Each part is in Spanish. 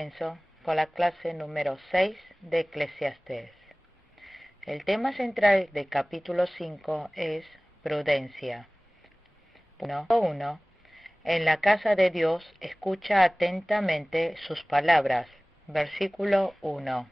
Comienzo con la clase número 6 de Eclesiastés. El tema central del capítulo 5 es prudencia. 1. En la casa de Dios escucha atentamente sus palabras. Versículo 1.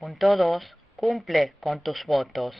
Punto 2. Cumple con tus votos.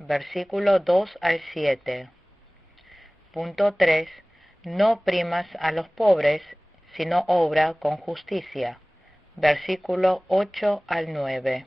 Versículo 2 al 7. Punto 3. No primas a los pobres, sino obra con justicia. Versículo 8 al 9.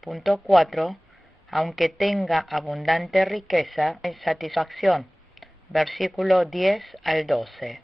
Punto 4. Aunque tenga abundante riqueza, en satisfacción. Versículo 10 al 12.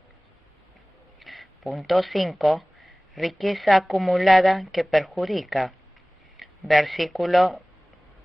Punto 5. Riqueza acumulada que perjudica. Versículo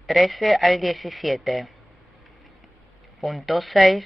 13 al 17. Punto 6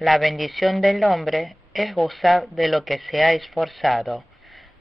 la bendición del hombre es gozar de lo que se ha esforzado.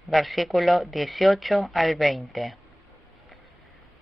Versículo 18 al 20.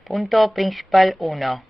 Punto principal 1.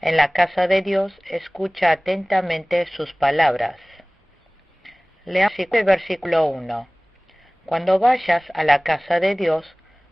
En la casa de Dios escucha atentamente sus palabras. Lea el versículo 1. Cuando vayas a la casa de Dios,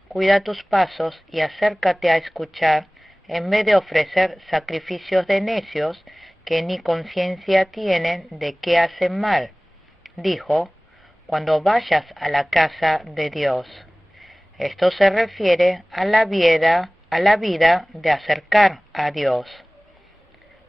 cuida tus pasos y acércate a escuchar en vez de ofrecer sacrificios de necios que ni conciencia tienen de que hacen mal. Dijo, cuando vayas a la casa de Dios. Esto se refiere a la vida, a la vida de acercar a Dios.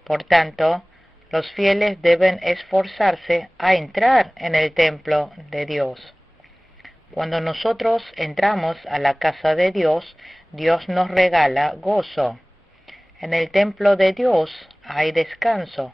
Por tanto, los fieles deben esforzarse a entrar en el templo de Dios. Cuando nosotros entramos a la casa de Dios, Dios nos regala gozo. En el templo de Dios hay descanso.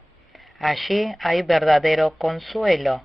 Allí hay verdadero consuelo.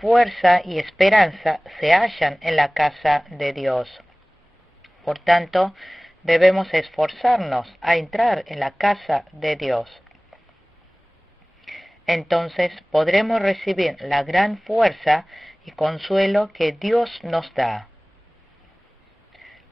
Fuerza y esperanza se hallan en la casa de Dios. Por tanto, debemos esforzarnos a entrar en la casa de Dios. Entonces podremos recibir la gran fuerza y consuelo que Dios nos da.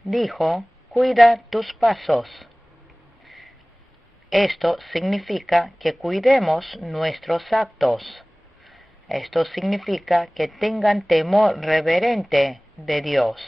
Dijo, cuida tus pasos esto significa que cuidemos nuestros actos. Esto significa que tengan temor reverente de Dios,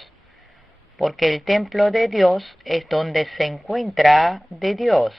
porque el templo de Dios es donde se encuentra de Dios.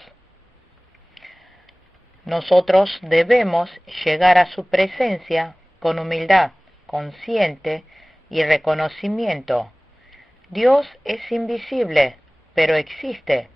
Nosotros debemos llegar a su presencia con humildad, consciente y reconocimiento. Dios es invisible, pero existe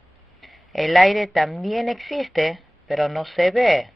el aire también existe, pero no se ve.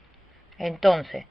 Entonces,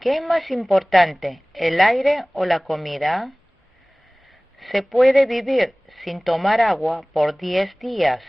¿qué es más importante, el aire o la comida? Se puede vivir sin tomar agua por 10 días,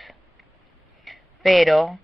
pero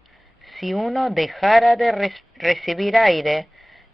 si uno dejara de recibir aire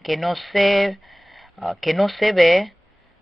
que no se, ah, que no se ve,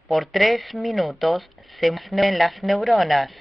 por tres minutos se mueren las neuronas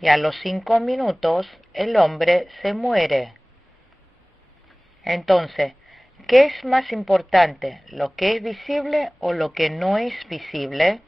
y a los cinco minutos el hombre se muere. Entonces, ¿qué es más importante, lo que es visible o lo que no es visible?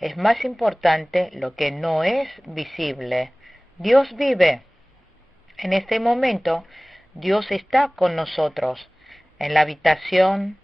Es más importante lo que no es visible. Dios vive. En este momento, Dios está con nosotros, en la habitación,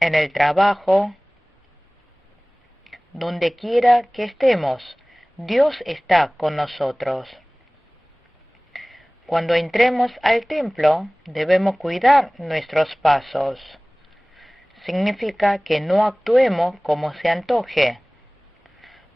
en el trabajo, donde quiera que estemos Dios está con nosotros. Cuando entremos al templo, debemos cuidar nuestros pasos. Significa que no actuemos como se antoje.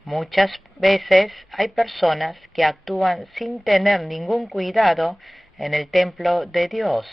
Muchas veces hay personas que actúan sin tener ningún cuidado en el templo de Dios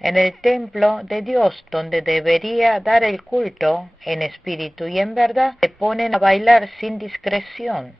en el templo de Dios, donde debería dar el culto en espíritu y en verdad, se ponen a bailar sin discreción.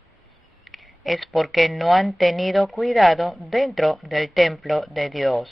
Es porque no han tenido cuidado dentro del templo de Dios.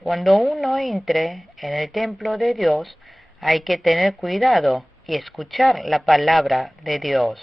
Cuando uno entre en el templo de Dios, hay que tener cuidado y escuchar la palabra de Dios.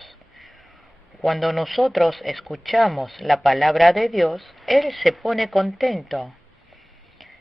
Cuando nosotros escuchamos la palabra de Dios, Él se pone contento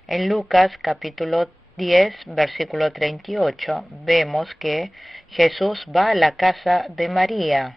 en Lucas capítulo 10, versículo 38, vemos que Jesús va a la casa de María.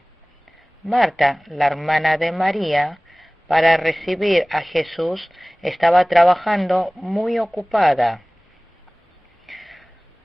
Marta, la hermana de María, para recibir a Jesús, estaba trabajando muy ocupada.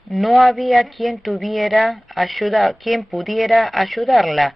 no había quien tuviera ayuda, quien pudiera ayudarla,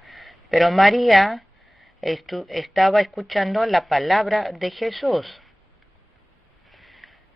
pero María estaba escuchando la palabra de Jesús.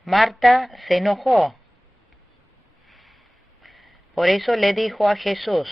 Marta se enojó. Por eso le dijo a Jesús,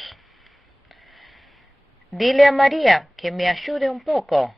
dile a María que me ayude un poco.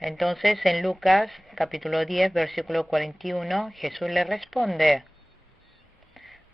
Entonces en Lucas capítulo 10 versículo 41 Jesús le responde,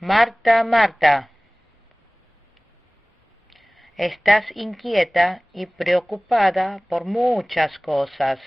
Marta, Marta, estás inquieta y preocupada por muchas cosas,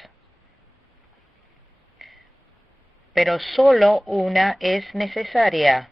pero solo una es necesaria.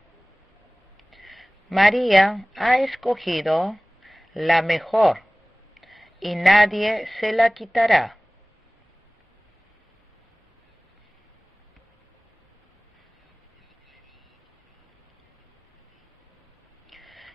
María ha escogido la mejor y nadie se la quitará.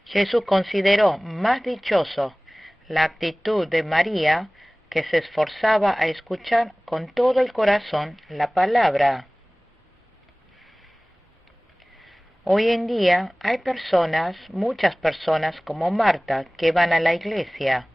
Jesús consideró más dichoso la actitud de María que se esforzaba a escuchar con todo el corazón la palabra. Hoy en día hay personas, muchas personas como Marta, que van a la iglesia.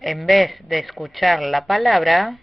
En vez de escuchar la palabra,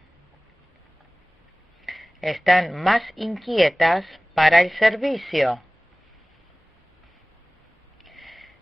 están más inquietas para el servicio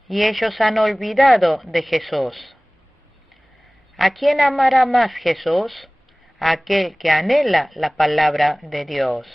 y ellos han olvidado de Jesús. ¿A quién amará más Jesús? aquel que anhela la palabra de Dios.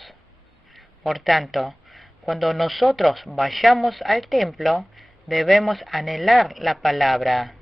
Por tanto, cuando nosotros vayamos al templo, debemos anhelar la palabra.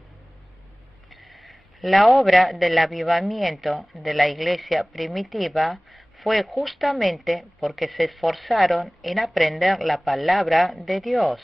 La obra del avivamiento de la iglesia primitiva fue justamente porque se esforzaron en aprender la palabra de Dios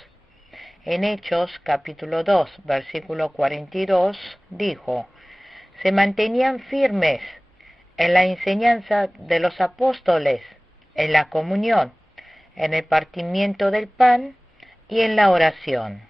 en Hechos capítulo 2, versículo 42, dijo, se mantenían firmes en la enseñanza de los apóstoles, en la comunión, en el partimiento del pan y en la oración.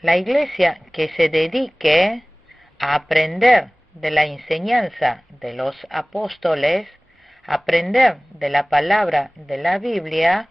La iglesia que se dedique a aprender de la enseñanza de los apóstoles, aprender de la palabra de la Biblia,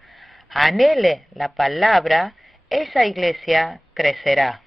anhele la palabra esa iglesia crecerá.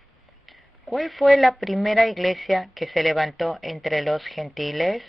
¿Cuál fue la primera iglesia que se levantó entre los gentiles?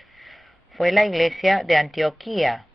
Fue la iglesia de Antioquía.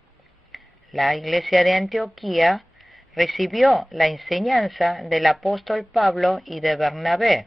La iglesia de Antioquía recibió la enseñanza del apóstol Pablo y de Bernabé.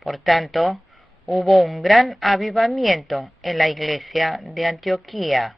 Por tanto, hubo un gran avivamiento en la iglesia de Antioquía.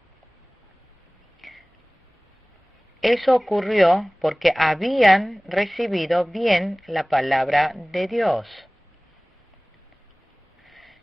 Eso ocurrió porque habían recibido bien la palabra de Dios.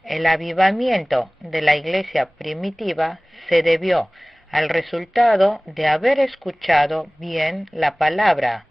El avivamiento de la iglesia primitiva se debió al resultado de haber escuchado bien la palabra.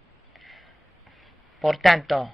Por tanto,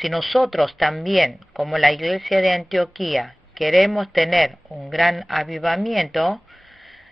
si nosotros también, como la iglesia de Antioquía, queremos tener un gran avivamiento,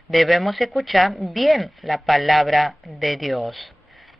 Debemos escuchar bien la palabra de Dios.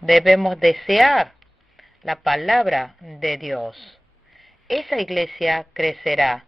Debemos desear la palabra de Dios. Esa iglesia crecerá,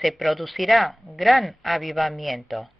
se producirá gran avivamiento.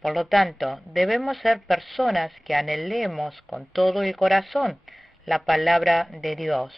Por lo tanto, debemos ser personas que anhelemos con todo el corazón la palabra de Dios.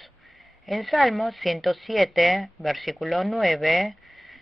En Salmo 107, versículo 9,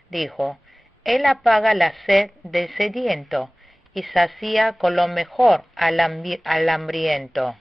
dijo, Él apaga la sed del sediento y sacía con lo mejor al, hambriento.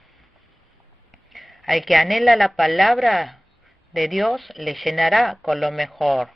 Al que anhela la palabra de Dios le llenará con lo mejor.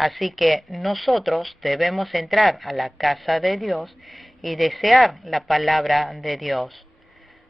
Así que nosotros debemos entrar a la casa de Dios y desear la palabra de Dios.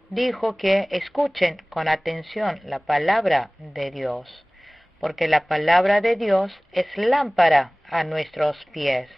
Dijo que escuchen con atención la palabra de Dios, porque la palabra de Dios es lámpara a nuestros pies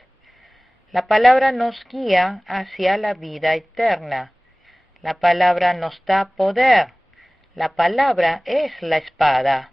la palabra nos guía hacia la vida eterna. La palabra nos da poder. La palabra es la espada.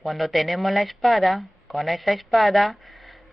Cuando tenemos la espada, con esa espada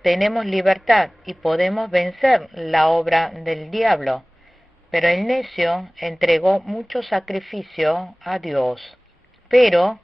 tenemos libertad y podemos vencer la obra del diablo. Pero el necio entregó mucho sacrificio a Dios. Pero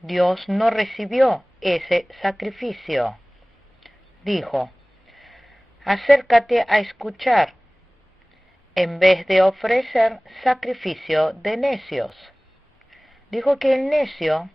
Dios no recibió ese sacrificio. Dijo, acércate a escuchar. en vez de ofrecer sacrificio de necios. Dijo que el necio,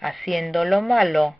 haciendo lo malo,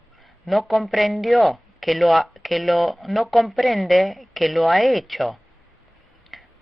no comprendió que lo, que lo no comprende que lo ha hecho.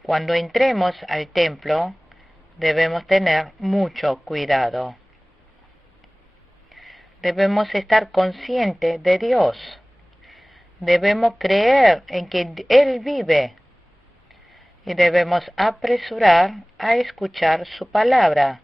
Cuando entremos al templo, debemos tener mucho cuidado. Debemos estar conscientes de Dios. Debemos creer en que Él vive y debemos apresurar a escuchar su palabra.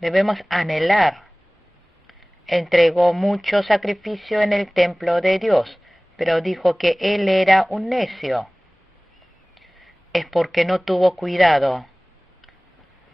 Debemos anhelar. Entregó mucho sacrificio en el templo de Dios, pero dijo que él era un necio. Es porque no tuvo cuidado.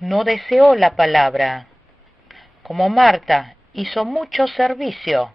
No deseó la palabra. Como Marta, hizo mucho servicio.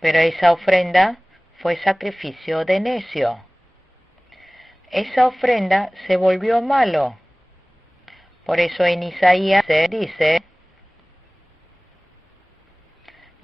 Pero esa ofrenda fue sacrificio de necio esa ofrenda se volvió malo. Por eso en Isaías se dice,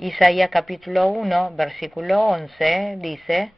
Isaías capítulo 1, versículo 11, dice,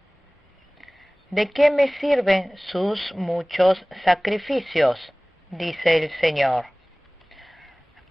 ¿De qué me sirven sus muchos sacrificios? dice el Señor.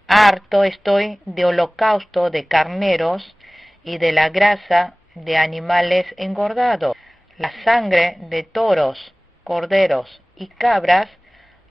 Harto estoy de holocausto de carneros y de la grasa de animales engordados, la sangre de toros corderos y cabras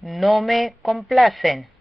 no me complacen.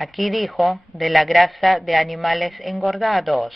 Aquí dijo de la grasa de animales engordados,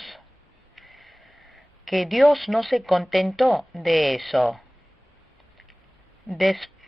que Dios no se contentó de eso.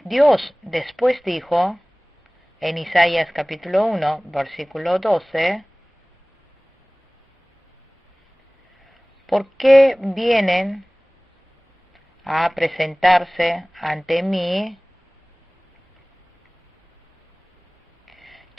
Dios después dijo, en Isaías capítulo 1, versículo 12, ¿por qué vienen a presentarse ante mí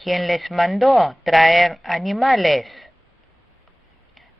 quien les mandó traer animales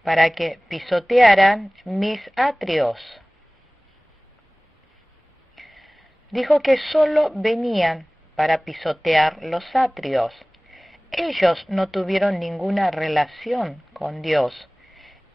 para que pisotearan mis atrios? Dijo que solo venían para pisotear los atrios. Ellos no tuvieron ninguna relación con Dios.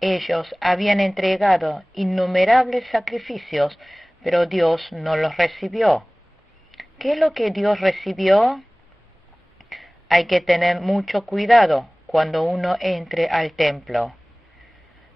Ellos habían entregado innumerables sacrificios, pero Dios no los recibió. ¿Qué es lo que Dios recibió? Hay que tener mucho cuidado cuando uno entre al templo.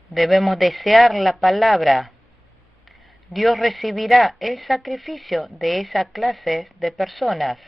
Debemos desear la palabra. Dios recibirá el sacrificio de esa clase de personas.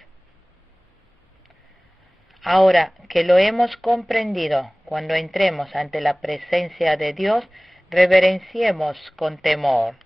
Ahora que lo hemos comprendido, cuando entremos ante la presencia de Dios, reverenciemos con temor.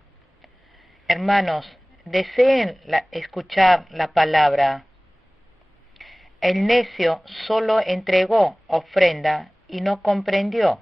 Hermanos, deseen escuchar la palabra. El necio solo entregó ofrenda y no comprendió.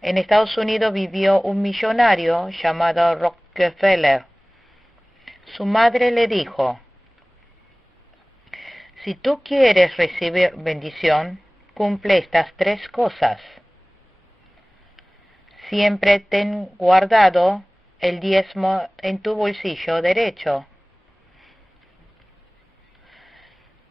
En Estados Unidos vivió un millonario llamado Rockefeller. Su madre le dijo, si tú quieres recibir bendición, cumple estas tres cosas. Siempre ten guardado el diezmo en tu bolsillo derecho.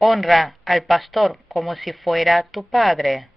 Honra al pastor como si fuera tu padre.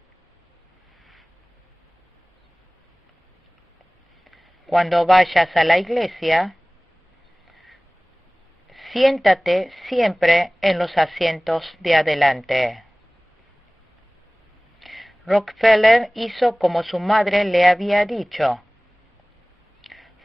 Cuando vayas a la iglesia, siéntate siempre en los asientos de adelante. Rockefeller hizo como su madre le había dicho.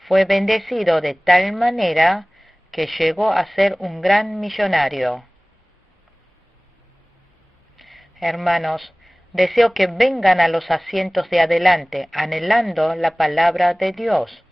Fue bendecido de tal manera que llegó a ser un gran millonario. Hermanos, deseo que vengan a los asientos de adelante anhelando la palabra de Dios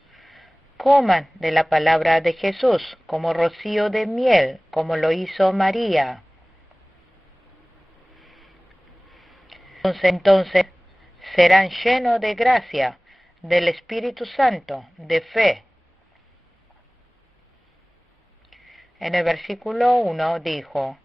coman de la palabra de Jesús como rocío de miel, como lo hizo María. Entonces serán llenos de gracia, del Espíritu Santo, de fe. En el versículo 1 dijo,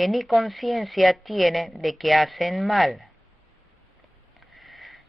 que ni conciencia tienen de que hacen mal.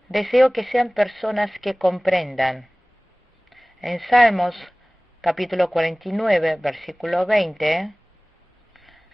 Deseo que sean personas que comprendan en Salmos capítulo 49, versículo 20,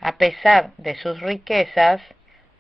A pesar de sus riquezas,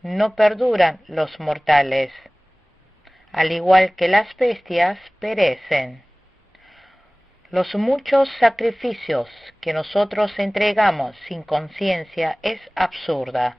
no perduran los mortales. Al igual que las bestias, perecen. Los muchos sacrificios que nosotros entregamos sin conciencia es absurda.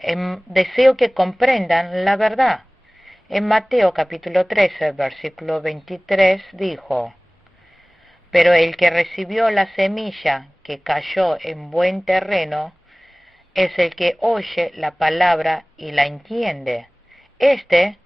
Em, deseo que comprendan la verdad. En Mateo capítulo 13, versículo 23 dijo, Pero el que recibió la semilla que cayó en buen terreno es el que oye la palabra y la entiende. Este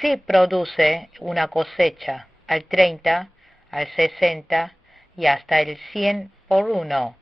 sí produce una cosecha al 30, al 60 y hasta el 100 por uno.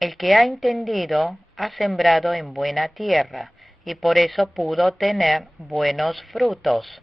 El que ha entendido ha sembrado en buena tierra y por eso pudo tener buenos frutos.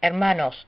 Hermanos,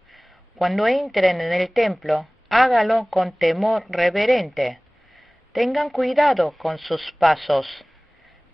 cuando entren en el templo, hágalo con temor reverente. Tengan cuidado con sus pasos.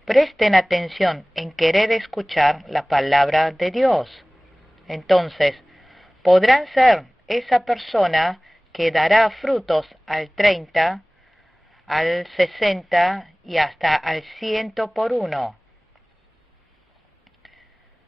Presten atención en querer escuchar la palabra de Dios. Entonces, podrán ser esa persona que dará frutos al 30, al 60 y hasta al 100 por uno.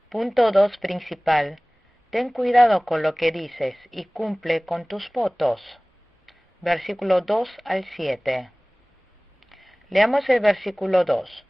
Punto 2 principal. Ten cuidado con lo que dices y cumple con tus votos. Versículo 2 al 7. Leamos el versículo 2.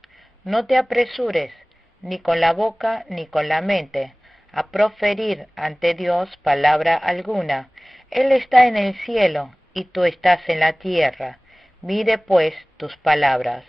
No te apresures, ni con la boca ni con la mente, a proferir ante Dios palabra alguna. Él está en el cielo y tú estás en la tierra. Mire pues tus palabras.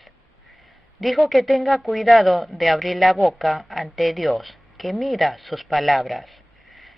Dijo que tenga cuidado de abrir la boca ante Dios, que mira sus palabras.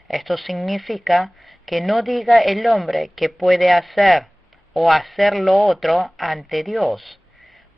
Esto significa que no diga el hombre que puede hacer o hacer lo otro ante Dios.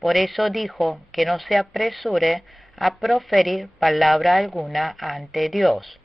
Por eso dijo que no se apresure a proferir palabra alguna ante Dios.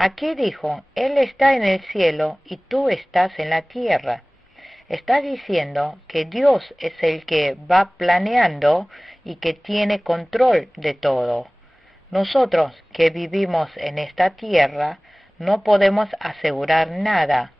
Aquí dijo, Él está en el cielo y tú estás en la tierra. Está diciendo que Dios es el que va planeando y que tiene control de todo. Nosotros que vivimos en esta tierra no podemos asegurar nada.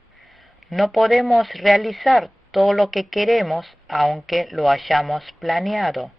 No podemos realizar todo lo que queremos aunque lo hayamos planeado.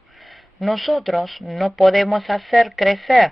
Nosotros no podemos hacer crecer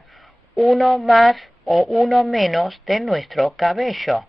uno más o uno menos de nuestro cabello.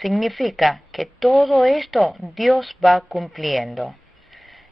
Significa que todo esto Dios va cumpliendo.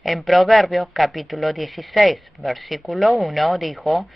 En Proverbios capítulo 16, versículo 1 dijo,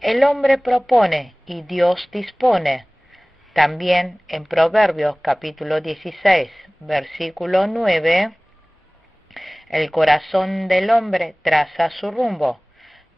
el hombre propone y Dios dispone. También en Proverbios capítulo 16, versículo 9, el corazón del hombre traza su rumbo,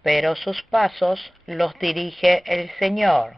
pero sus pasos los dirige el Señor.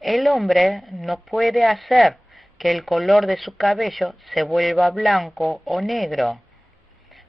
El hombre no puede hacer que el color de su cabello se vuelva blanco o negro.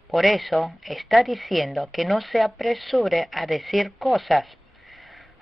Por eso está diciendo que no se apresure a decir cosas.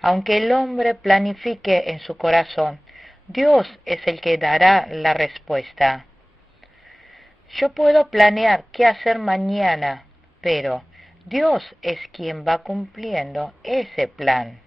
Aunque el hombre planifique en su corazón, Dios es el que dará la respuesta. Yo puedo planear qué hacer mañana, pero Dios es quien va cumpliendo ese plan.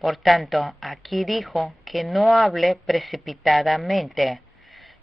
Por tanto, aquí dijo que no hable precipitadamente,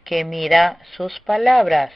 que mira sus palabras,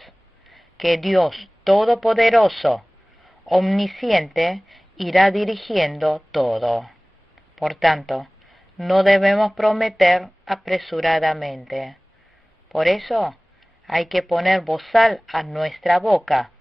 que Dios Todopoderoso, omnisciente, irá dirigiendo todo. Por tanto, no debemos prometer apresuradamente. Por eso hay que poner bozal a nuestra boca.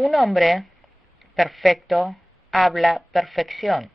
Un hombre perfecto habla perfección.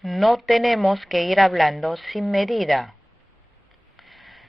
No tenemos que ir hablando sin medida.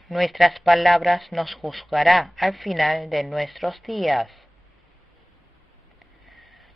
Nuestras palabras nos juzgará al final de nuestros días.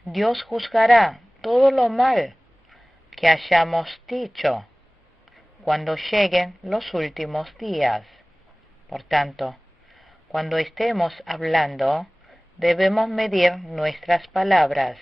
Dios juzgará todo lo mal que hayamos dicho cuando lleguen los últimos días. Por tanto, cuando estemos hablando, debemos medir nuestras palabras.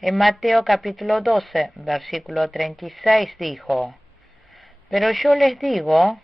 En Mateo capítulo 12, versículo 36 dijo, Pero yo les digo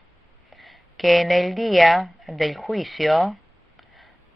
que en el día del juicio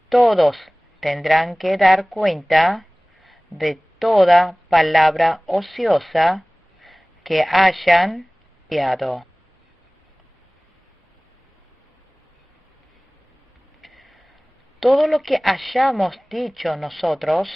todos tendrán que dar cuenta de toda palabra ociosa que hayan piado. Todo lo que hayamos dicho nosotros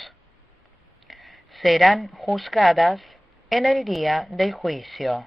serán juzgadas en el día del juicio.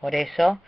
Por eso,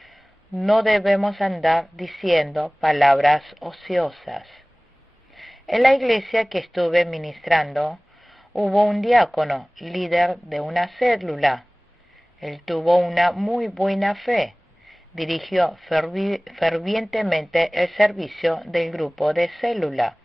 no debemos andar diciendo palabras ociosas. En la iglesia que estuve ministrando, hubo un diácono, líder de una célula. Él tuvo una muy buena fe. Dirigió fervientemente el servicio del grupo de célula.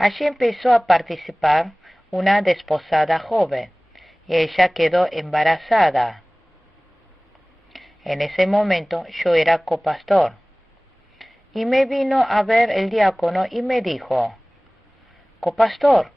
Allí empezó a participar una desposada joven y ella quedó embarazada. En ese momento yo era copastor. Y me vino a ver el diácono y me dijo, Copastor,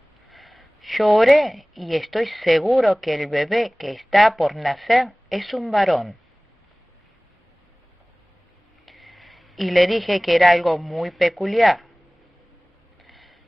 yo oré y estoy seguro que el bebé que está por nacer es un varón. Y le dije que era algo muy peculiar.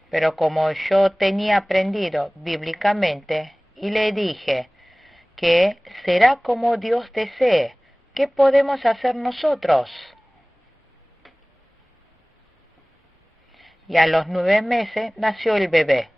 Pero como yo tenía aprendido bíblicamente, y le dije que será como Dios desee, ¿qué podemos hacer nosotros? Y a los nueve meses nació el bebé.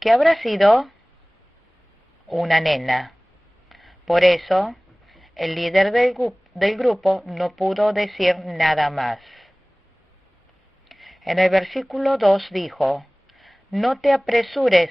¿Qué habrá sido? Una nena. Por eso, el líder del, del grupo no pudo decir nada más. En el versículo 2 dijo, No te apresures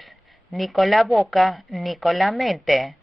ni con la boca ni con la mente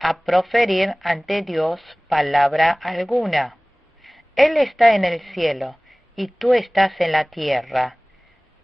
a proferir ante Dios palabra alguna. Él está en el cielo y tú estás en la tierra.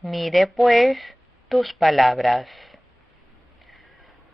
Mire pues tus palabras.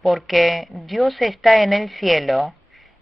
Porque Dios está en el cielo,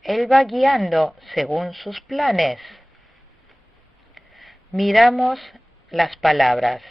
Él va guiando según sus planes. Miramos las palabras.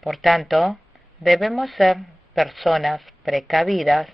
Por tanto, debemos ser personas precavidas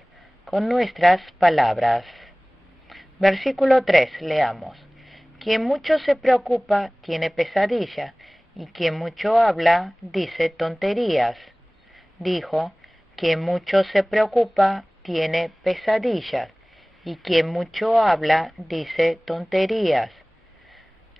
con nuestras palabras. Versículo 3, leamos. Quien mucho se preocupa tiene pesadilla, y quien mucho habla dice tonterías. Dijo, quien mucho se preocupa tiene pesadillas, y quien mucho habla dice tonterías.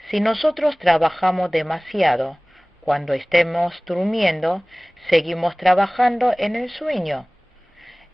Si nosotros trabajamos demasiado, cuando estemos durmiendo, seguimos trabajando en el sueño.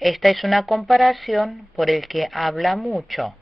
Esta es una comparación por el que habla mucho.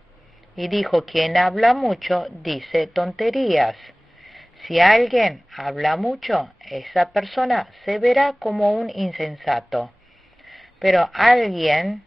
Y dijo, quien habla mucho dice tonterías. Si alguien habla mucho, esa persona se verá como un insensato. Pero alguien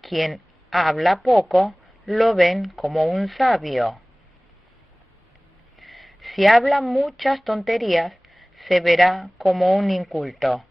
quien habla poco, lo ven como un sabio. Si habla muchas tonterías, se verá como un inculto.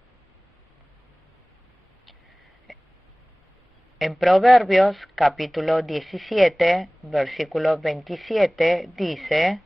En Proverbios capítulo 17, versículo 27 dice,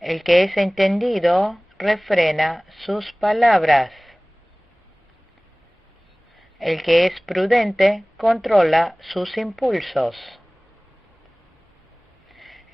El que es entendido refrena sus palabras. El que es prudente controla sus impulsos.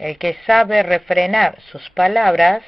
El que sabe refrenar sus palabras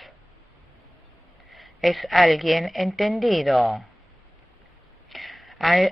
es alguien entendido.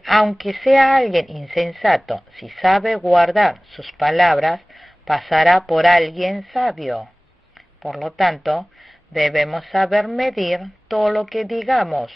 Aunque sea alguien insensato, si sabe guardar sus palabras, pasará por alguien sabio. Por lo tanto, debemos saber medir todo lo que digamos.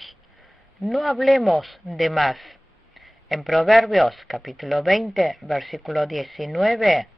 No hablemos de más. En Proverbios capítulo 20, versículo 19,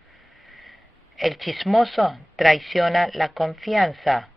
el chismoso traiciona la confianza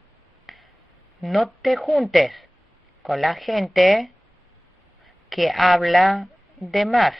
no te juntes con la gente que habla de más.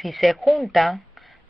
Si se junta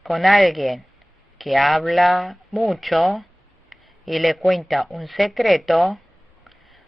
con alguien que habla mucho y le cuenta un secreto,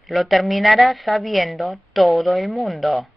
lo terminará sabiendo todo el mundo.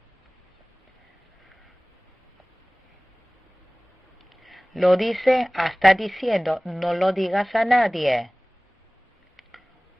Lo dice hasta diciendo, no lo digas a nadie.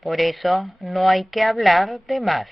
Por eso no hay que hablar de más.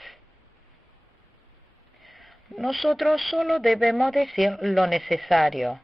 Nosotros solo debemos decir lo necesario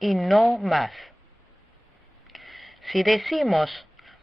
y no más. Si decimos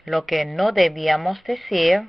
lo que no debíamos decir,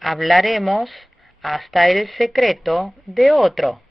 hablaremos hasta el secreto de otro.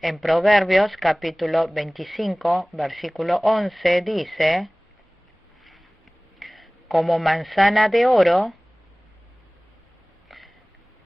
En Proverbios capítulo 25, versículo 11 dice, como manzana de oro,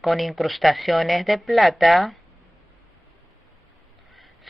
con incrustaciones de plata,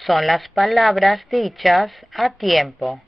son las palabras dichas a tiempo.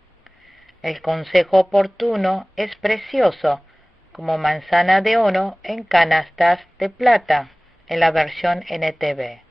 El consejo oportuno es precioso, como manzana de oro en canastas de plata, en la versión NTV.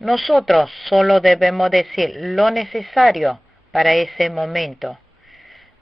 Nosotros solo debemos decir lo necesario para ese momento.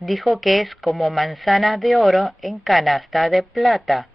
Dijo que es como manzanas de oro en canasta de plata.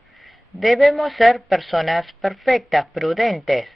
Debemos ser personas perfectas, prudentes,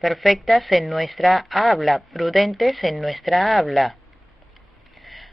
perfectas en nuestra habla, prudentes en nuestra habla.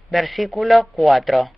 Versículo 4.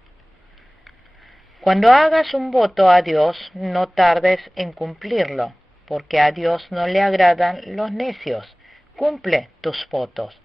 Cuando hagas un voto a Dios, no tardes en cumplirlo, porque a Dios no le agradan los necios. Cumple tus votos.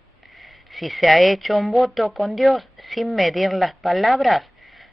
Si se ha hecho un voto con Dios sin medir las palabras,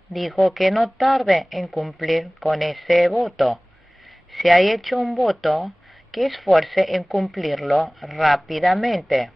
dijo que no tarde en cumplir con ese voto. Si ha hecho un voto, que esfuerce en cumplirlo rápidamente.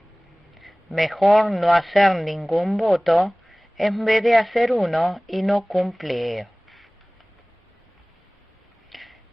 Mejor no hacer ningún voto en vez de hacer uno y no cumplir.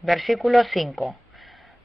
Versículo 5.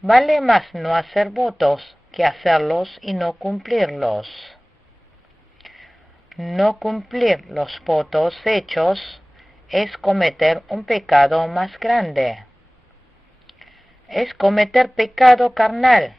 Vale más no hacer votos que hacerlos y no cumplirlos. No cumplir los votos hechos es cometer un pecado más grande es cometer pecado carnal.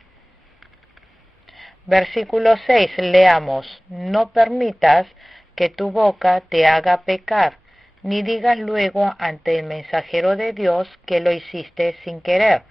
Versículo 6, leamos, no permitas que tu boca te haga pecar, ni digas luego ante el mensajero de Dios que lo hiciste sin querer.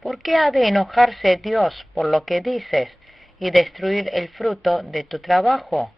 ¿Por qué ha de enojarse Dios por lo que dices y destruir el fruto de tu trabajo?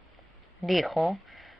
Dijo,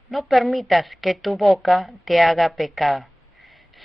no permitas que tu boca te haga pecar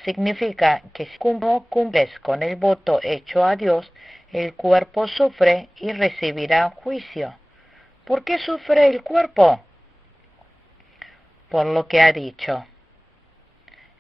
significa que si no cumples con el voto hecho a Dios, el cuerpo sufre y recibirá juicio. ¿Por qué sufre el cuerpo? Por lo que ha dicho.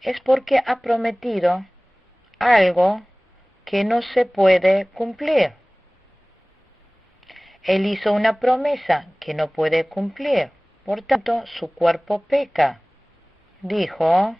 Es porque ha prometido algo que no se puede cumplir. Él hizo una promesa que no puede cumplir, por tanto su cuerpo peca. Dijo,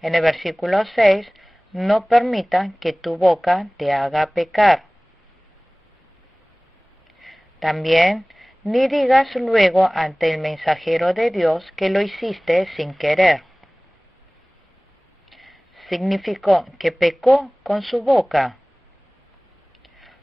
en el versículo 6, no permita que tu boca te haga pecar. También, ni digas luego ante el mensajero de Dios que lo hiciste sin querer. Significó que pecó con su boca.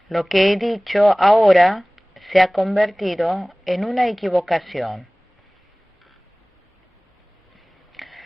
Lo que he dicho ahora se ha convertido en una equivocación.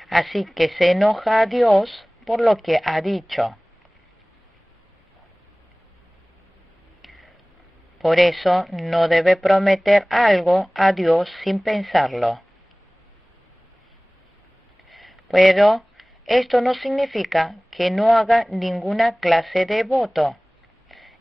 Así que se enoja a Dios por lo que ha dicho. Por eso no debe prometer algo a Dios sin pensarlo. Pero esto no significa que no haga ninguna clase de voto.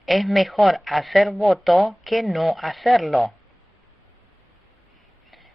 Es mejor hacer voto que no hacerlo.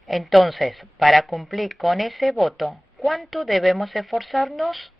Entonces, para cumplir con ese voto, ¿Cuánto debemos esforzarnos?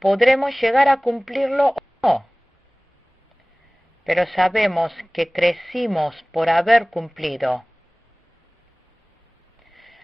¿Podremos llegar a cumplirlo o no? Pero sabemos que crecimos por haber cumplido.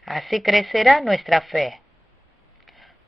Así crecerá nuestra fe.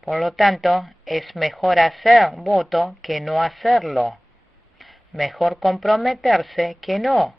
Por lo tanto, es mejor hacer voto que no hacerlo. Mejor comprometerse que no.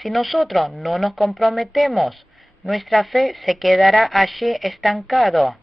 Si nosotros no nos comprometemos, nuestra fe se quedará allí estancado.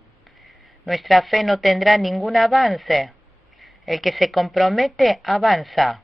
Nuestra fe no tendrá ningún avance. El que se compromete avanza.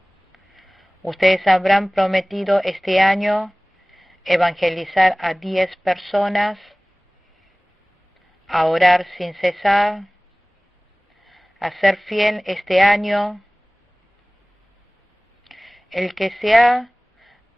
Ustedes habrán prometido este año evangelizar a 10 personas, a orar sin cesar, a ser fiel este año. El que se ha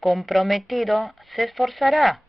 comprometido se esforzará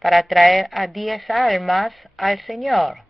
para traer a diez almas al Señor.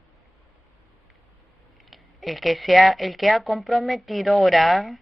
El que, sea, el que ha comprometido orar,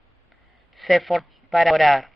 se para orar.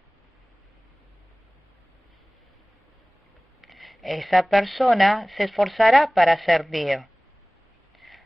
Esa persona se esforzará para servir.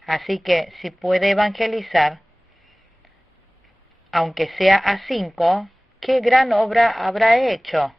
Así que si puede evangelizar, aunque sea a cinco, ¿qué gran obra habrá hecho?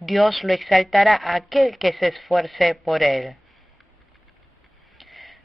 Dios lo exaltará a aquel que se esfuerce por él.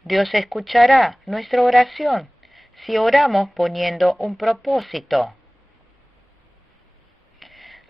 Dios escuchará nuestra oración si oramos poniendo un propósito.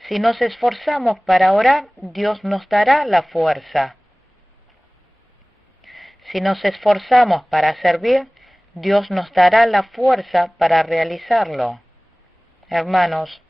Si nos esforzamos para orar, Dios nos dará la fuerza. Si nos esforzamos para servir, Dios nos dará la fuerza para realizarlo. Hermanos,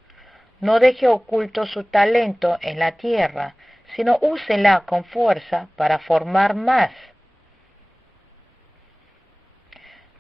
no deje oculto su talento en la tierra, sino úsela con fuerza para formar más.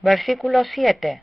Versículo 7.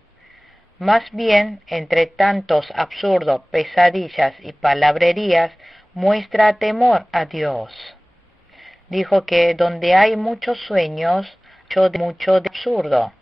Más bien, entre tantos absurdos, pesadillas y palabrerías, muestra temor a Dios. Dijo que donde hay muchos sueños, mucho de absurdo.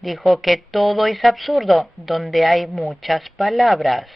Dijo que todo es absurdo donde hay muchas palabras.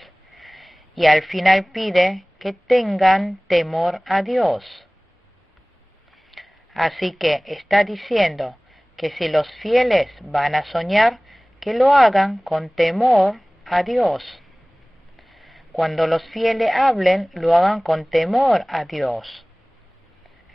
Y al final pide que tengan temor a Dios. Así que está diciendo que si los fieles van a soñar, que lo hagan con temor a Dios. Cuando los fieles hablen, lo hagan con temor a Dios.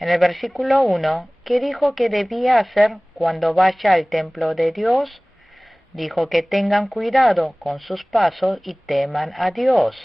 En el versículo 1, ¿qué dijo que debía hacer cuando vaya al templo de Dios? Dijo que tengan cuidado con sus pasos y teman a Dios.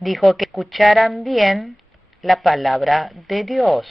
Dijo que escucharan bien la palabra de Dios.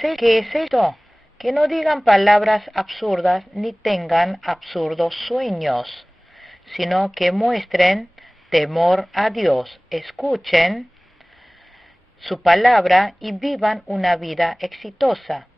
¿Qué es esto? que no digan palabras absurdas ni tengan absurdos sueños, sino que muestren temor a Dios, escuchen su palabra y vivan una vida exitosa.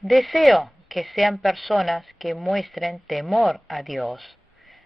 Deseo que sean personas que muestren temor a Dios.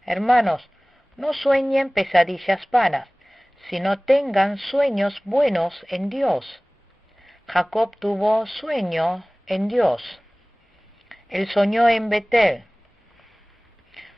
Hermanos, no sueñen pesadillas vanas, sino tengan sueños buenos en Dios. Jacob tuvo sueño en Dios. Él soñó en Betel.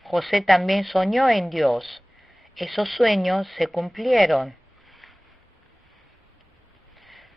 José también soñó en Dios. Esos sueños se cumplieron.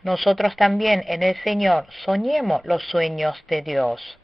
Nosotros también en el Señor soñemos los sueños de Dios.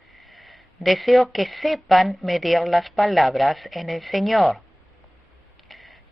Deseo que sepan medir las palabras en el Señor.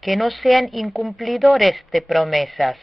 Que no sean incumplidores de promesas,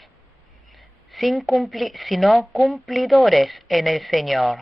sino cumplidores en el Señor.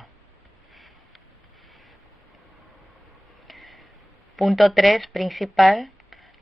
Punto 3 principal.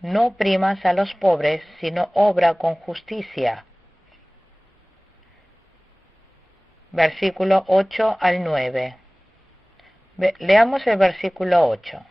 No primas a los pobres, sino obra con justicia. Versículo 8 al 9. Leamos el versículo 8.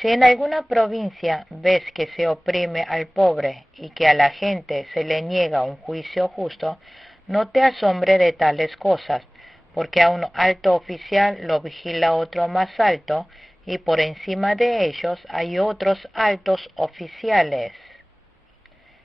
Si en alguna provincia ves que se oprime al pobre y que a la gente se le niega un juicio justo, no te asombre de tales cosas, porque a un alto oficial lo vigila otro más alto, y por encima de ellos hay otros altos oficiales.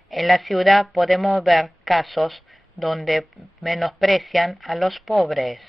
En la ciudad podemos ver casos donde menosprecian a los pobres.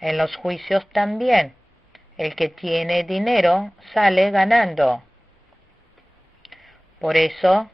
En los juicios también, el que tiene dinero sale ganando. Por eso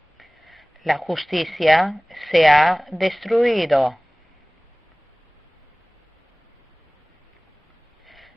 la justicia se ha destruido.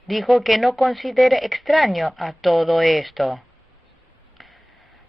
dijo que no considere extraño a todo esto.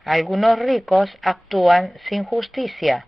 Algunos ricos actúan sin justicia,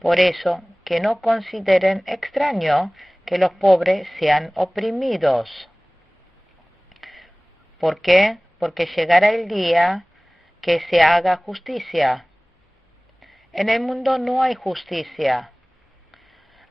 por eso que no consideren extraño que los pobres sean oprimidos. ¿Por qué? Porque llegará el día que se haga justicia. En el mundo no hay justicia.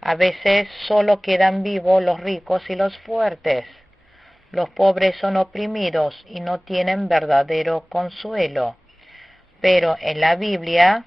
A veces solo quedan vivos los ricos y los fuertes. Los pobres son oprimidos y no tienen verdadero consuelo. Pero en la Biblia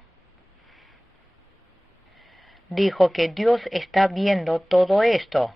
dijo que Dios está viendo todo esto.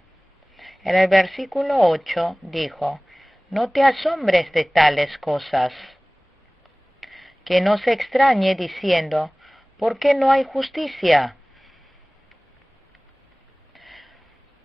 En el versículo 8 dijo, no te asombres de tales cosas. Que no se extrañe diciendo, ¿por qué no hay justicia?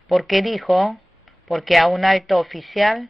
Porque dijo, porque a un alto oficial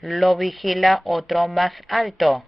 lo vigila otro más alto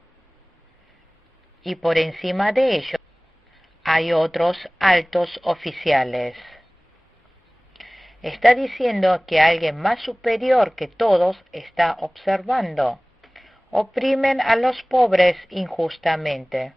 y por encima de ellos hay otros altos oficiales. Está diciendo que alguien más superior que todos está observando. Oprimen a los pobres injustamente.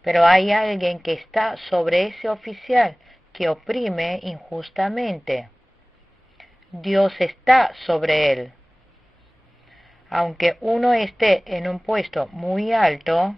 pero hay alguien que está sobre ese oficial que oprime injustamente. Dios está sobre él. Aunque uno esté en un puesto muy alto,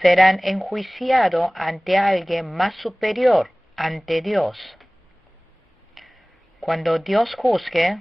serán enjuiciados ante alguien más superior, ante Dios. Cuando Dios juzgue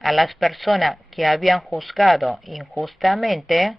a las personas que habían juzgado injustamente,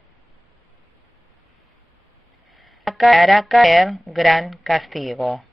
hará caer gran castigo.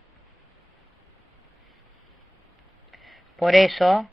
Por eso,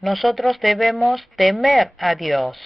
nosotros debemos temer a Dios.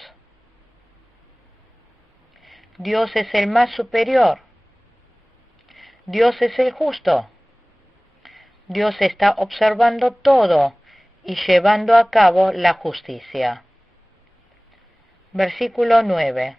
Dios es el más superior. Dios es el justo. Dios está observando todo y llevando a cabo la justicia. Versículo 9.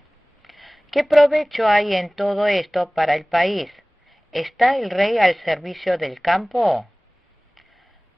¿Qué provecho hay en todo esto para el país? ¿Está el rey al servicio del campo?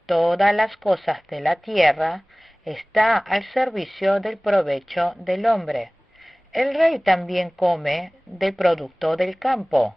Todas las cosas de la tierra está al servicio del provecho del hombre. El rey también come del producto del campo.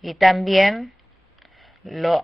Y también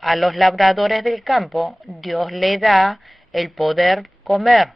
a los labradores del campo Dios le da el poder comer.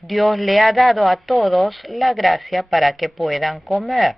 Dios le ha dado a todos la gracia para que puedan comer.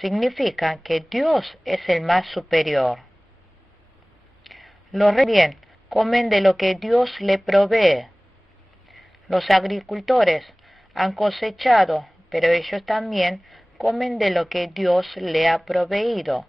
Significa que Dios es el más superior. Reyes bien comen de lo que Dios le provee. Los agricultores han cosechado, pero ellos también comen de lo que Dios le ha proveído.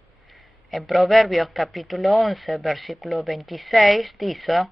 En Proverbios capítulo 11, versículo 26 dice,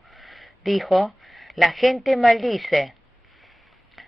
dijo, la gente maldice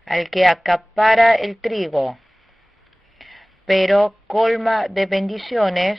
al que acapara el trigo, pero colma de bendiciones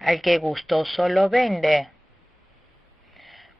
al que gustoso lo vende.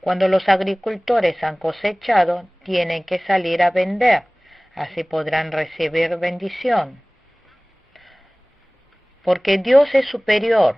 Cuando los agricultores han cosechado, tienen que salir a vender así podrán recibir bendición. Porque Dios es superior,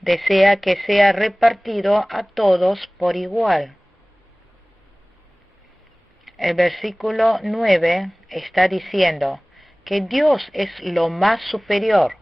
desea que sea repartido a todos por igual. El versículo 9 está diciendo que Dios es lo más superior.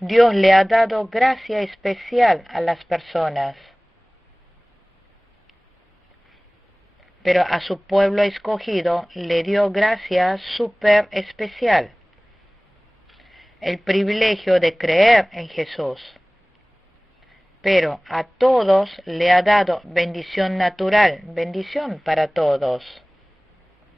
Dios le ha dado gracia especial a las personas. Pero a su pueblo escogido le dio gracia súper especial, el privilegio de creer en Jesús. Pero a todos le ha dado bendición natural, bendición para todos.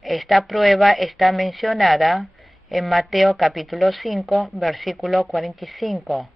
Esta prueba está mencionada en Mateo capítulo 5, versículo 45.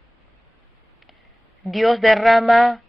Dios derrama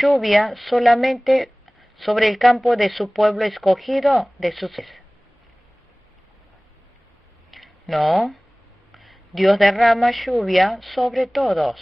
lluvia solamente sobre el campo de su pueblo escogido, de sus... No, Dios derrama lluvia sobre todos.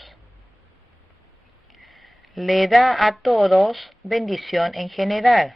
Le da a todos bendición en general.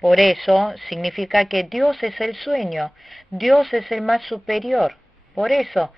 Por eso significa que Dios es el sueño, Dios es el más superior. Por eso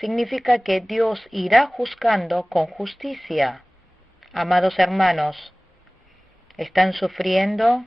significa que Dios irá juzgando con justicia. Amados hermanos, ¿están sufriendo?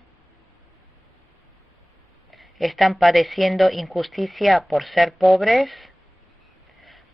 ¿Están padeciendo injusticia por ser pobres?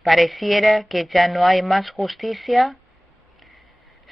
¿Pareciera que ya no hay más justicia?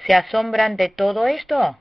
¿Se asombran de todo esto?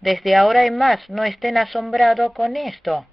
Desde ahora en más no estén asombrados con esto.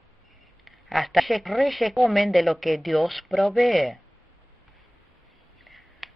Hasta que reyes comen de lo que Dios provee.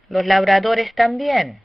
Los labradores también.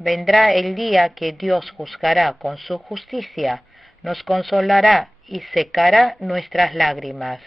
Vendrá el día que Dios juzgará con su justicia, nos consolará y secará nuestras lágrimas.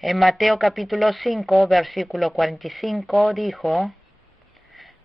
En Mateo capítulo 5, versículo 45 dijo,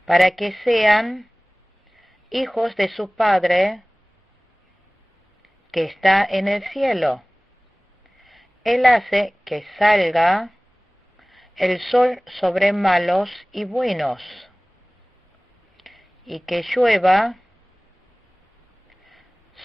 para que sean hijos de su Padre que está en el cielo. Él hace que salga el sol sobre malos y buenos y que llueva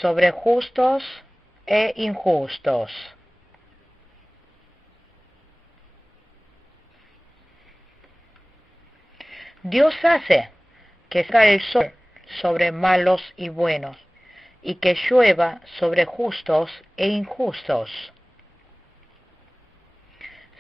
sobre justos e injustos. Dios hace que salga el sol sobre malos y buenos, y que llueva sobre justos e injustos.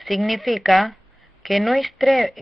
Significa que no,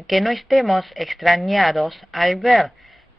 que no estemos extrañados al ver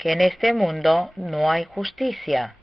que en este mundo no hay justicia.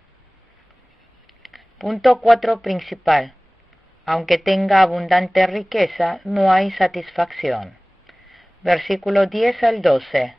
Punto 4 principal. Aunque tenga abundante riqueza, no hay satisfacción. Versículo 10 al 12.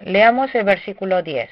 Leamos el versículo 10.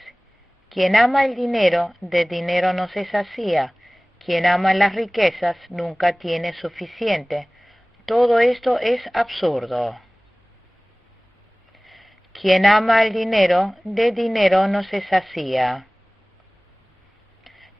Quien ama el dinero, de dinero no se sacía. Quien ama las riquezas nunca tiene suficiente. Todo esto es absurdo. Quien ama el dinero, de dinero no se sacía.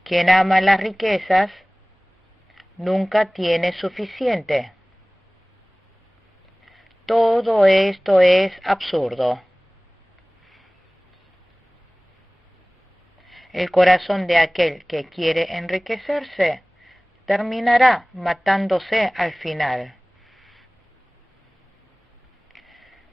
Quien ama las riquezas, nunca tiene suficiente. Todo esto es absurdo. El corazón de aquel que quiere enriquecerse terminará matándose al final.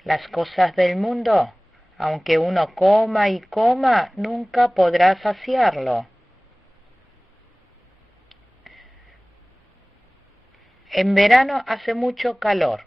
Las cosas del mundo, aunque uno coma y coma, nunca podrá saciarlo. En verano hace mucho calor.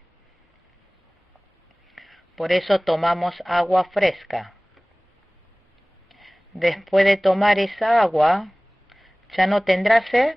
Por eso tomamos agua fresca. Después de tomar esa agua, ¿ya no tendrá sed?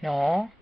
No,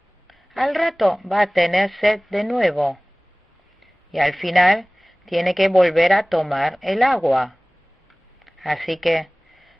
al rato va a tener sed de nuevo y al final tiene que volver a tomar el agua. Así que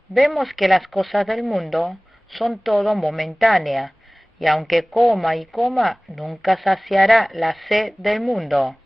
vemos que las cosas del mundo son todo momentánea y aunque coma y coma, nunca saciará la sed del mundo.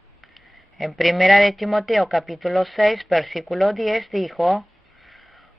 En primera de Timoteo capítulo 6 versículo 10 dijo,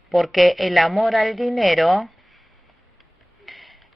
porque el amor al dinero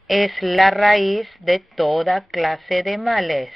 es la raíz de toda clase de males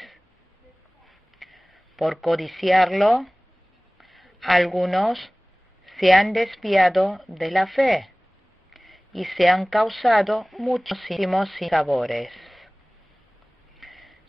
por codiciarlo, algunos se han desviado de la fe y se han causado muchísimos sabores.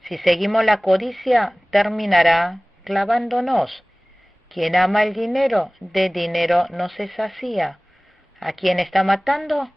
Si seguimos la codicia, terminará clavándonos. Quien ama el dinero, de dinero no se sacía. ¿A quién está matando?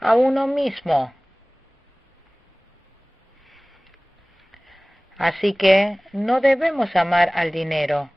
A uno mismo. Así que no debemos amar al dinero.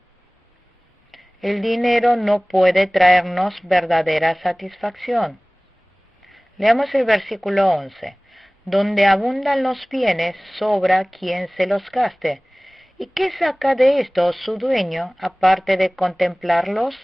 El dinero no puede traernos verdadera satisfacción. Leamos el versículo 11. Donde abundan los bienes, sobra quien se los gaste. ¿Y qué saca de esto su dueño, aparte de contemplarlos?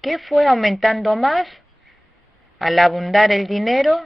¿Qué fue aumentando más? Al abundar el dinero,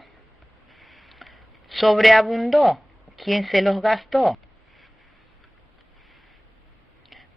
sobreabundó ¿Quién se los gastó.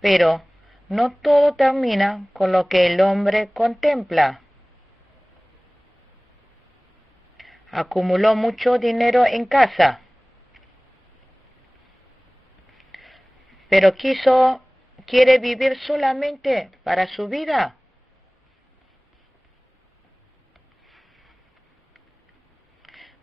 Pero no todo termina con lo que el hombre contempla. Acumuló mucho dinero en casa, pero quiso, quiere vivir solamente para su vida.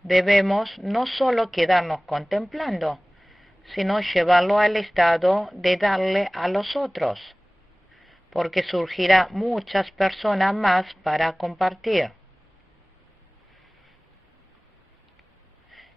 Debemos no solo quedarnos contemplando, sino llevarlo al estado de darle a los otros, porque surgirá muchas personas más para compartir.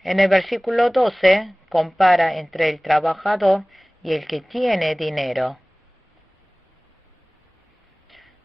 En el versículo 12 compara entre el trabajador y el que tiene dinero.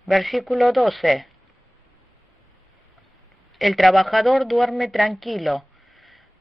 Versículo 12. El trabajador duerme tranquilo,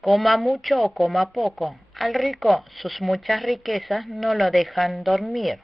coma mucho o coma poco. Al rico sus muchas riquezas no lo dejan dormir.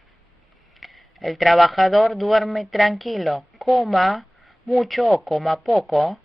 El trabajador duerme tranquilo, coma mucho o coma poco,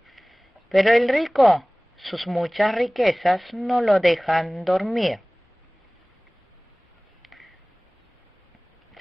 pero el rico sus muchas riquezas no lo dejan dormir.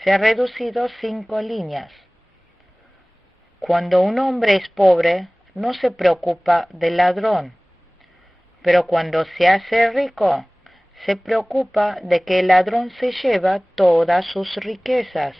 Se ha reducido cinco líneas. Cuando un hombre es pobre, no se preocupa del ladrón, pero cuando se hace rico, se preocupa de que el ladrón se lleva todas sus riquezas.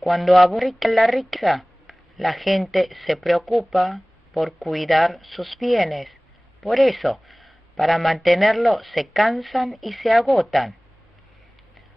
Cuando aburre la riqueza, la gente se preocupa por cuidar sus bienes. Por eso, para mantenerlo se cansan y se agotan.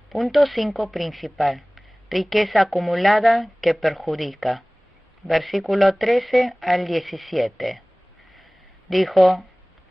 Punto 5 principal. Riqueza acumulada que perjudica. Versículo 13 al 17. Dijo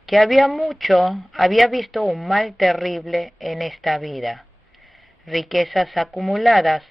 que había mucho, había visto un mal terrible en esta vida. Riquezas acumuladas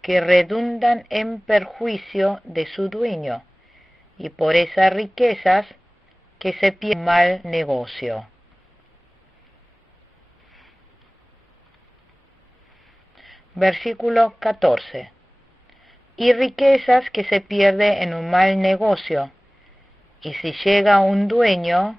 que redundan en perjuicio de su dueño y por esas riquezas que se pierde mal negocio. Versículo 14. Y riquezas que se pierde en un mal negocio. Y si llega un dueño,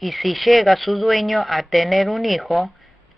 y si llega su dueño a tener un hijo,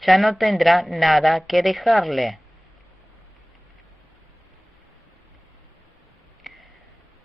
ya no tendrá nada que dejarle.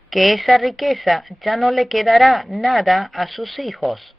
que esa riqueza ya no le quedará nada a sus hijos,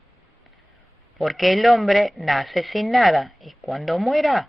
porque el hombre nace sin nada y cuando muera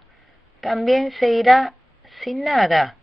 también se irá sin nada.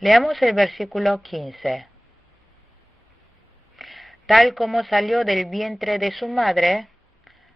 Leamos el versículo 15. Tal como salió del vientre de su madre,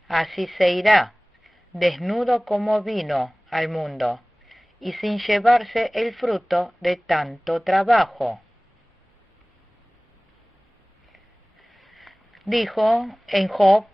así se irá, desnudo como vino al mundo y sin llevarse el fruto de tanto trabajo. Dijo en Job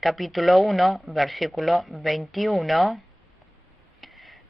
capítulo 1 versículo 21,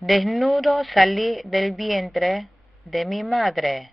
Desnudo salí del vientre de mi madre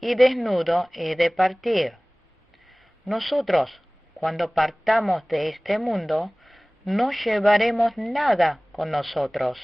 y desnudo he de partir. Nosotros, cuando partamos de este mundo, no llevaremos nada con nosotros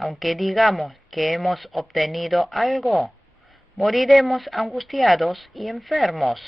aunque digamos que hemos obtenido algo, moriremos angustiados y enfermos.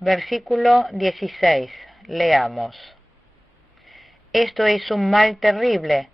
Versículo 16. Leamos. Esto es un mal terrible,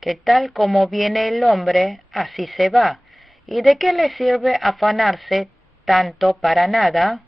que tal como viene el hombre, así se va. ¿Y de qué le sirve afanarse tanto para nada?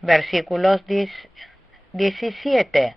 Versículos 17.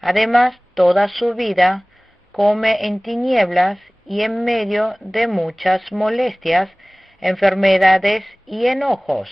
Además, toda su vida come en tinieblas y en medio de muchas molestias, enfermedades y enojos.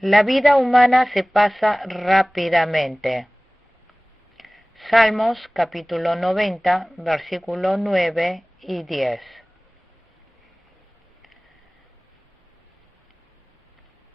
La vida humana se pasa rápidamente. Salmos capítulo 90, versículo 9 y 10.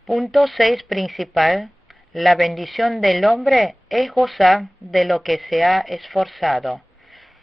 Punto 6 principal la bendición del hombre es gozar de lo que se ha esforzado.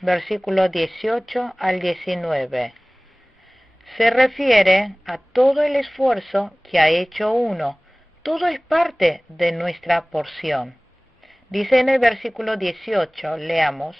Versículo 18 al 19. Se refiere a todo el esfuerzo que ha hecho uno. Todo es parte de nuestra porción. Dice en el versículo 18, leamos,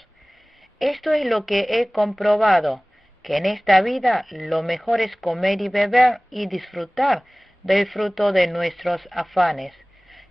esto es lo que he comprobado, que en esta vida lo mejor es comer y beber y disfrutar del fruto de nuestros afanes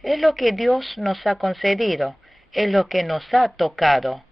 es lo que Dios nos ha concedido, es lo que nos ha tocado.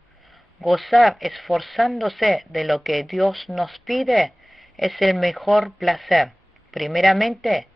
Gozar esforzándose de lo que Dios nos pide es el mejor placer. Primeramente,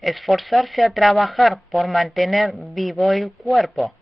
esforzarse a trabajar por mantener vivo el cuerpo.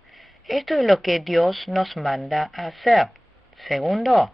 Esto es lo que Dios nos manda a hacer. Segundo,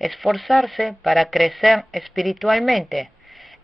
esforzarse para crecer espiritualmente.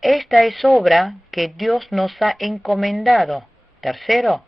Esta es obra que Dios nos ha encomendado. Tercero,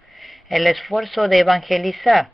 el esfuerzo de evangelizar.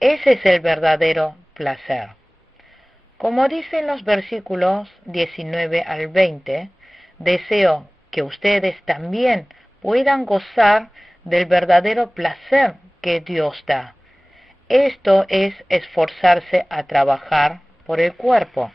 Ese es el verdadero placer. Como dicen los versículos 19 al 20, deseo que ustedes también puedan gozar del verdadero placer que Dios da. Esto es esforzarse a trabajar por el cuerpo,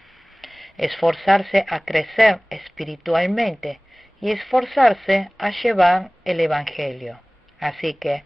esforzarse a crecer espiritualmente y esforzarse a llevar el Evangelio. Así que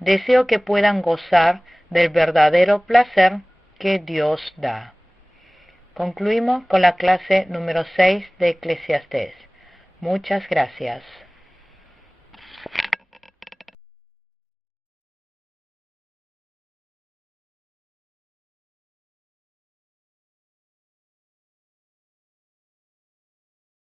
deseo que puedan gozar del verdadero placer que Dios da. Concluimos con la clase número 6 de Eclesiastés. Muchas gracias.